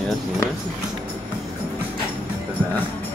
Yes, yes. Look at that.